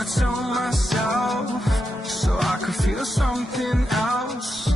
I tell myself So I could feel something else.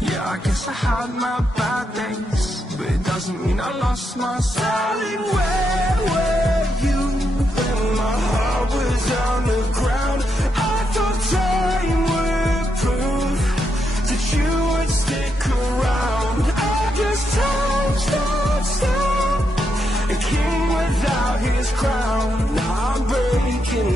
Yeah, I guess I had my bad days But it doesn't mean I lost my Darling, where, where?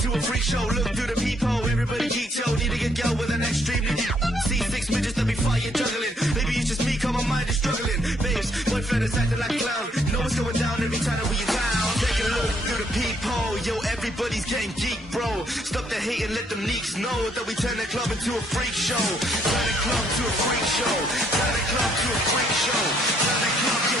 To a freak show. Look through the peephole, everybody geek, yo. Need to get girl with an extremely deep. See six midgets, me fight you juggling. Maybe it's just me, cause my mind is struggling. Babes, boyfriend is acting like a clown. Know what's going down every time that we down. Take a look through the peephole, yo. Everybody's getting geek, bro. Stop the hate and let them neeks know that we turn the club into a freak show. Turn the club to a freak show. Turn the club to a freak show. Turn the club, yeah,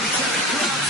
we turn the club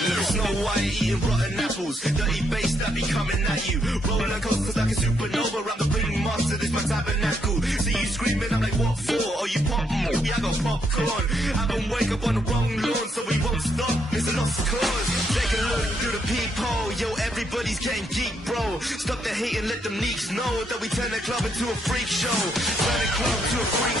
Snow White eating rotten apples. Dirty bass that be coming at you. Roller coasters like a supernova. I'm the ringmaster, this my tabernacle. See you screaming, I'm like, what for? Oh, you pop? Mm, yeah, I got popcorn. I don't wake up on the wrong lawn, so we won't stop. It's a lost cause. Take a look through the peephole. Yo, everybody's getting geek, bro. Stop the hate and let them neeks know that we turn the club into a freak show. Turn the club to a freak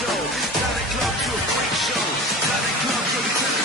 show. Turn the club to a freak show. Turn the club, yeah, we turn the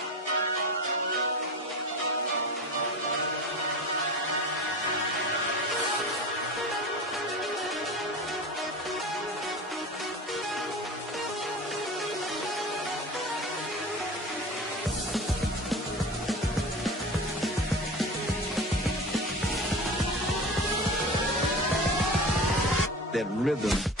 that rhythm.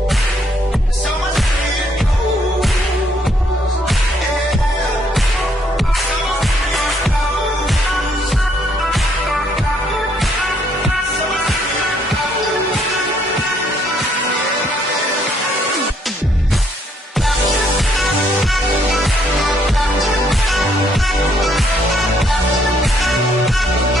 I'm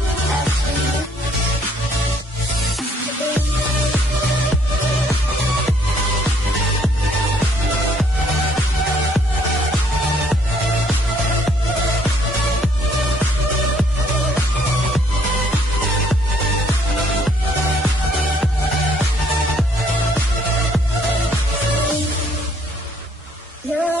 Yeah.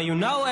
you know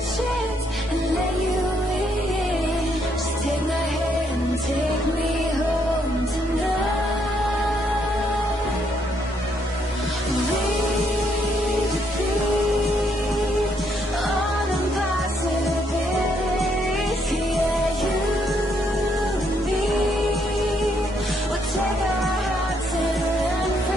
chance and let you in. Just take my hand and take me.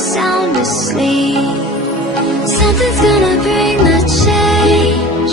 sound asleep Something's gonna bring the change.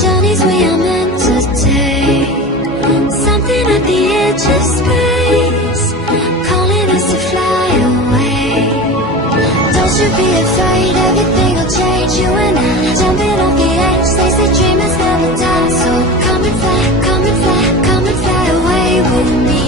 Journeys we are meant to take. Something at the edge of space. Calling us to fly away. Don't you be afraid, everything will change. You and I, jumping off the edge. They say dreamers never die So come and fly, come and fly, come and fly away with me.